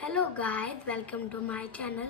Hello guys welcome to my channel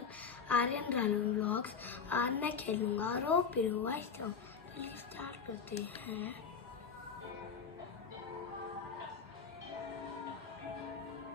Aryan Ranu vlogs आज मैं खेलूँगा रो पिरो वाइस तो चलिए स्टार्ट करते हैं।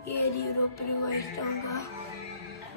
ये रो पिरो वाइस का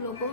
लोगो।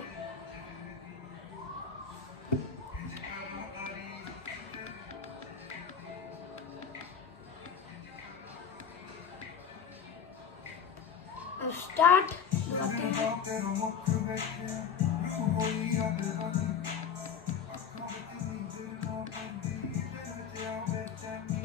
स्टार्ट लगाते हैं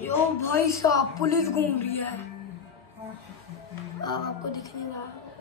यो भाई साहब, पुलिस घूम रही है। अब आपको दिख नहीं रहा होगा।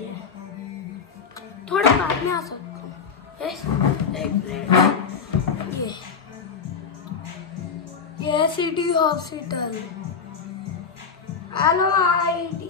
ये। थोड़ा बाद में आ सकता हूँ। ये। ये। City hospital hello ID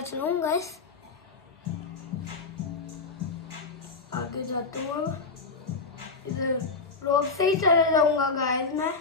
DJ वाला चलाऊँगा इस आगे जाता हूँ। इधर रोड से ही चले जाऊँगा गाइस मैं।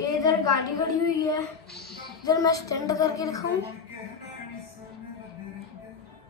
ये इधर गाड़ी खड़ी हुई है। इधर मैं स्टैंड करके दिखाऊँ।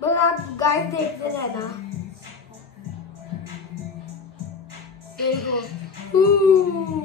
बस आप गाइस देखते रहना। देखो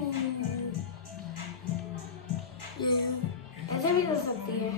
ऐसे भी कर सकती है।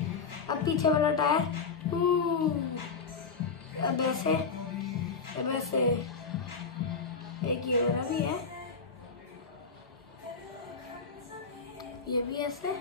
अब पीछे वाला टायर अब ऐसे अब ऐसे। एक ये वाला भी है। ये भी ऐसे।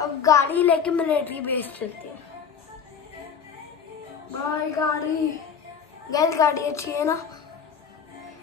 अब गाड़ी लेके मिलिट्री बेस चलते हैं। भाई गाड़ी। गैस गाड़ी अच्छी है ना?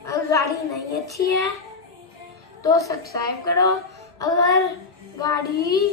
अगर गाड़ी नहीं अच्छी है तो सब्सक्राइब करो। अगर गाड़ी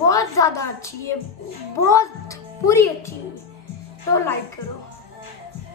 बहुत ज़्यादा अच्छी है, बहुत पूरी अच्छी है। तो लाइक करो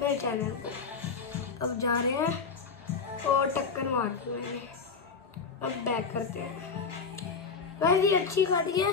मेरे चैनल को। अब जा रहे हैं और टक्कर मार दी मैंने। अब बैक करते हैं। वैसे ये अच्छी खाती है।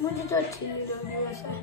मुझे तो अच्छी नहीं लगी वैसे।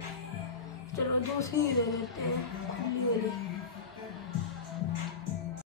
चलो, दूसरी ले लेते हैं। खुली वाली।